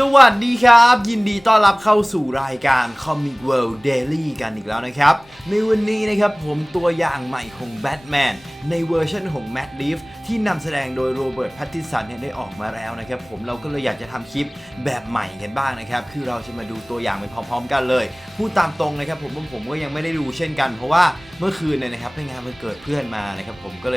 สวัสดีครับ ยินดีต้อนรับเข้าสู่รายการ Comic World Daily กันอีกแล้วนะครับ ในวันนี้นะครับผมตัวอย่างใหม่ของแบทแมนในเวอร์ชันของ Matt r e e v e ที่นำแสดงโดยโรเบิร์ตแพตติสันเนี่ยได้ออกมาแล้วนะครับ ผมเราก็เลยอยากจะทำคลิปแบบใหม่กันบ้างนะครับ คือเราจะมาดูตัวอย่างไปพร้อมๆ กันเลย พูดตามตรงนะครับผมว่าผมก็ยังไม่ได้ดูเช่นกัน เพราะว่าเมื่อคืนเนี่ยนะครับไปงานวันเกิดเพื่อนมานะครับผมก็เล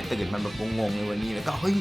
ยตื่นมาแบบงงๆในวันนี้แล้วก็เฮ้ย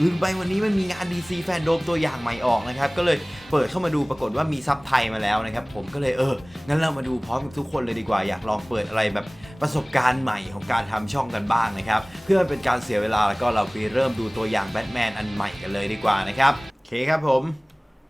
ลืมไปวันนี้มันมีงาน DC แฟนโดมตัวอย่างใหม่ออกนะครับ ก็เลยเปิดเข้ามาดูปรากฏว่ามีซับไทยมาแล้วนะครับ ผมก็เลยเออ งั้นเรามาดูพร้อมกับทุกคนเลยดีกว่า อยากลองเปิดอะไรแบบประสบการณ์ใหม่ของการทำช่องกันบ้างนะครับ เพื่อเป็นการเสียเวลาแล้วก็เราไปเริ่มดูตัวอย่างแบทแมนอันใหม่กันเลยดีกว่านะครับโอเคครับผม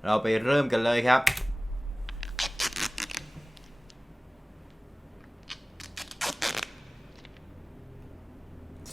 เราไปเริ่มกันเลยครับ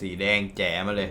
สีแดงแจ๋มาเลย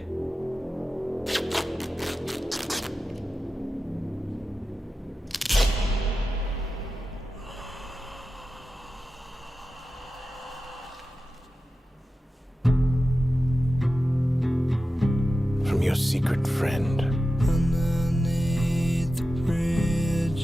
secret friend. Underneath the bridge,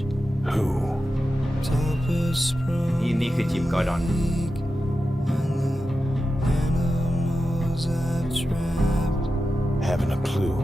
Who? top of sprung นี่นี่คือจิมกอร์ดอน animals I've trapped Haven't a clue.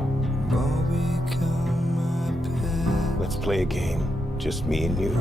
all become my pet. Let's play a game. Just me and you.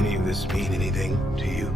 Any of this mean anything to you?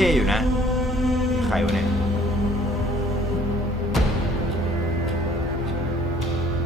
ท่อยู่นะ ใครวะเนี่ย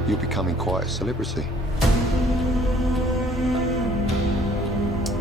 You're becoming quite a celebrity.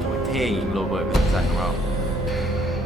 โอ้ยเท่จริงโรเบิร์ตแพตตินสันของเรา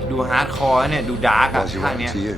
ดูฮาร์ดคอร์เนี่ย ดูดาร์กอะ Why's he ภาค writing เนี้ย to you?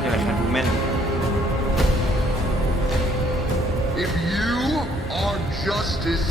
นี่อะไรแคทวูแมน If you are justice,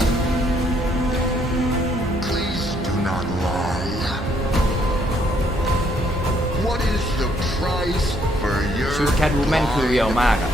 ชุดแคทวูแมนคือเรียลมากอะ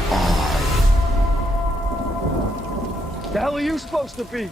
The hell are you supposed to be?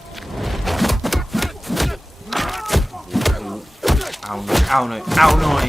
เอาหน่อยเอาหน่อยเอาหน่อย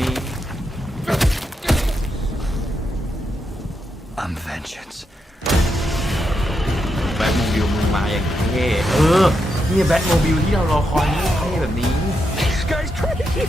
I'm vengeance. แบทโมบิลมึงมาอย่างเท่เออเนี่ยแบทโมบิลที่เรารอคอยนี่เท่แบบนี้ This guy's crazy.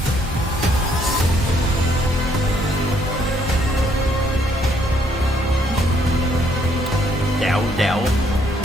จ๋วแจ๋ว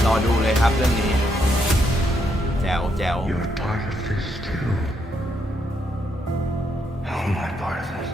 รอดูเลยครับเรื่องนี้แจ๋วแจ๋ว You're part of this too. How am I part of this?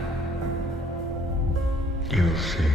You'll see.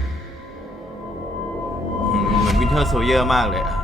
อืมเหมือนวินเทอร์โซเยอร์มากเลยอะ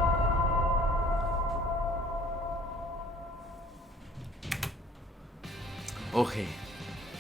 โอเค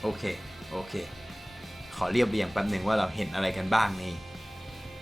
โอเค โอเค ขอเรียบเรียงแป๊บหนึ่งว่าเราเห็นอะไรกันบ้างใน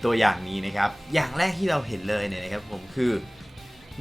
ตัวอย่างนี้นะครับ อย่างแรกที่เราเห็นเลยเนี่ยนะครับผมคือ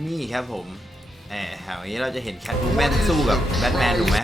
นี่ครับผมแหมแถวนี้เราจะเห็นแคทวูแมนสู้กับแบทแมนถูกไหม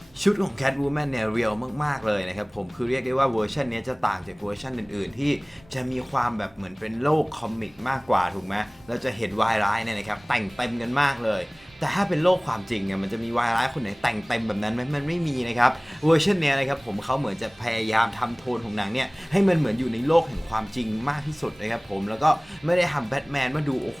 ชุดของ Catwoman เนี่ยเรียลมาก ๆ เลยนะครับ ผมคือเรียกได้ว่าเวอร์ชันนี้จะต่างจากเวอร์ชันอื่น ๆ ที่จะมีความแบบเหมือนเป็นโลกคอมิกมากกว่าถูกไหมเราจะเห็นวายร้ายเนี่ยนะครับแต่งเต็มกันมากเลย แต่ถ้าเป็นโลกความจริงเนี่ยมันจะมีวายร้ายคนไหนแต่งเต็มแบบนั้นไหมมันไม่มีนะครับเวอร์ชันนี้นะครับผมเขาเหมือนจะพยายามทำโทนของหนังเนี่ยให้มันเหมือนอยู่ในโลกแห่งความจริงมากที่สุดนะครับผมแล้วก็ไม่ได้ทำแบทแมนมาดูโอ้โห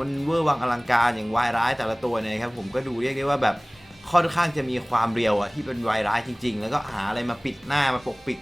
มันเวอร์วังอลังการอย่างวายร้ายแต่ละตัวเนี่ยครับผมก็ดูเรียกได้ว่าแบบ ค่อนข้างจะมีความเรียวอะที่เป็นวายร้ายจริง ๆ แล้วก็หาอะไรมาปิดหน้ามาปกปิด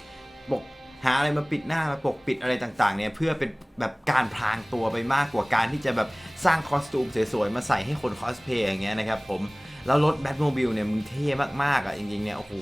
ปกหาอะไรมาปิดหน้ามาปกปิดอะไรต่างๆเนี่ยเพื่อเป็นแบบการพรางตัวไปมากกว่าการที่จะแบบสร้างคอสตูมสวยๆมาใส่ให้คนคอสเพย์อย่างเงี้ยนะครับผมแล้วรถแบทโมบิลเนี่ยมึงเท่มากๆอะจริงๆเนี่ยโอ้โห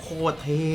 โคตรเท่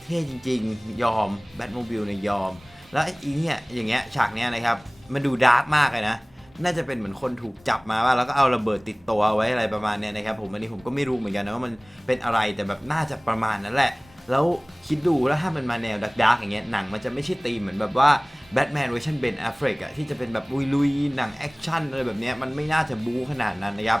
เท่จริงๆ ยอมแบทโมบิลเนี่ยยอม แล้วไอ้เนี่ยอย่างเงี้ยฉากเนี้ยนะครับมันดูดาร์กมากเลยนะ น่าจะเป็นเหมือนคนถูกจับมาว่าแล้วก็เอาระเบิดติดตัวไว้อะไรประมาณเนี้ยนะครับผมอันนี้ผมก็ไม่รู้เหมือนกันนะว่ามันเป็นอะไรแต่แบบน่าจะประมาณนั้นแหละ แล้วคิดดูแล้วถ้ามันมาแนวดักๆอย่างเงี้ยหนังมันจะไม่ใช่ตีมเหมือนแบบว่าแบทแมนเวอร์ชันเบนแอฟริกอะที่จะเป็นแบบลุยๆหนังแอคชั่นอะไรแบบเนี้ยมันไม่น่าจะบู๊ขนาดนั้นนะครับ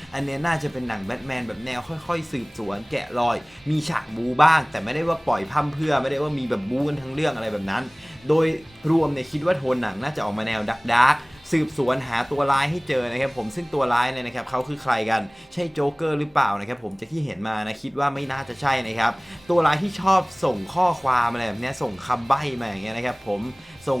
อันเนี้ยน่าจะเป็นหนังแบทแมนแบบแนวค่อยๆ สืบสวนแกะรอย มีฉากบู๊บ้าง แต่ไม่ได้ว่าปล่อยพร่ำเพื่อไม่ได้ว่ามีแบบบู๊กันทั้งเรื่องอะไรแบบนั้น โดยรวมเนี่ยคิดว่าโทนหนังน่าจะออกมาแนวดักๆ สืบสวนหาตัวร้ายให้เจอนะครับผมซึ่งตัวร้ายเนี่ยนะครับเขาคือใครกันใช่โจ๊กเกอร์หรือเปล่านะครับผมจากที่เห็นมานะคิดว่าไม่น่าจะใช่นะครับตัวร้ายที่ชอบส่งข้อความอะไรแบบนี้ส่งคำใบ้มาอย่างเงี้ยนะครับผมส่ง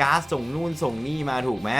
ก๊าซส่งนู่นส่งนี่มาถูกไหม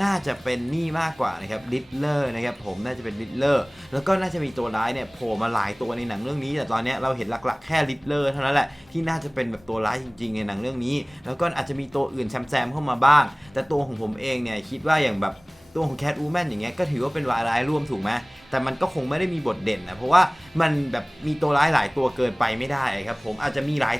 น่าจะเป็นนี่มากกว่านะครับลิตเลอร์นะครับผมน่าจะเป็นลิตเลอร์แล้วก็น่าจะมีตัวร้ายเนี่ยโผล่มาหลายตัวในหนังเรื่องนี้แต่ตอนนี้เราเห็นหลักๆแค่ลิตเลอร์เท่านั้นแหละที่น่าจะเป็นแบบตัวร้ายจริงๆในหนังเรื่องนี้ แล้วก็อาจจะมีตัวอื่นแซมๆเข้ามาบ้าง แต่ตัวของผมเองเนี่ยคิดว่าอย่างแบบ ตัวของแคทอูแมนอย่างเงี้ยก็ถือว่าเป็นวายร้ายร่วมถูกไหมแต่มันก็คงไม่ได้มีบทเด่นนะเพราะว่ามันแบบมีตัวร้ายหลายตัวเกินไปไม่ได้ครับผมอาจจะมีหลาย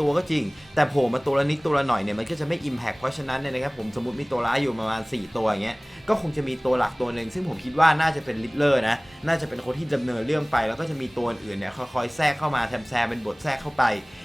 ตัวก็จริง แต่โผล่มาตัวละนิดตัวละหน่อยเนี่ยมันก็จะไม่อิมแพกเพราะฉะนั้นเนี่ยนะครับผมสมมติมีตัวร้ายอยู่ประมาณ4 ตัวอย่างเงี้ยก็คงจะมีตัวหลักตัวหนึ่งซึ่งผมคิดว่าน่าจะเป็นลิตเลอร์นะน่าจะเป็นคนที่ดำเนินเรื่องไป แล้วก็จะมีตัวอื่นเนี่ยคอยๆแทรกเข้ามาแทมแซมเป็นบทแทรกเข้าไป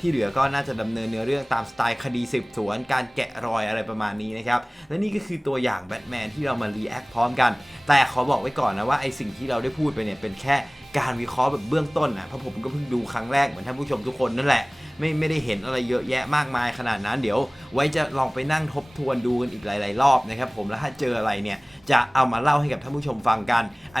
ที่เหลือก็น่าจะดำเนินเนื้อเรื่องตามสไตล์คดีสืบสวน การแกะรอยอะไรประมาณนี้นะครับและนี่ก็คือตัวอย่างแบทแมนที่เรามารีแอคพร้อมกัน แต่ขอบอกไว้ก่อนนะว่าไอสิ่งที่เราได้พูดไปเนี่ยเป็นแค่การวิเคราะห์แบบเบื้องต้นนะเพราะผมก็เพิ่งดูครั้งแรกเหมือนท่านผู้ชมทุกคนนั่นแหละ ไม่ไม่ได้เห็นอะไรเยอะแยะมากมายขนาดนั้น เดี๋ยว ไว้จะลองไปนั่งทบทวนดูกันอีกหลาย ๆ รอบนะครับผมแล้วถ้าเจออะไรเนี่ยจะเอามาเล่าให้กับท่านผู้ชมฟังกัน อั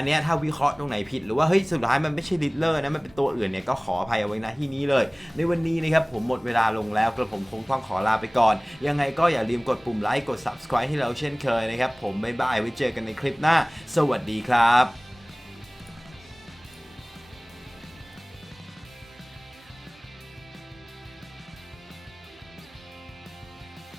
นนี้ถ้าวิเคราะห์ตรงไหนผิดหรือว่าเฮ้ยสุดท้ายมันไม่ใช่ลิตเลอร์นะมันเป็นตัวอื่นเนี่ยก็ขออภัยเอาไว้นะที่นี้เลย ในวันนี้นะครับผมหมดเวลาลงแล้วกระผมคงต้องขอลาไปก่อน ยังไงก็อย่าลืมกดปุ่มไลค์กด subscribe ให้เราเช่นเคยนะครับผมบ๊ายบายไว้เจอกันในคลิปหน้า สวัสดีครับ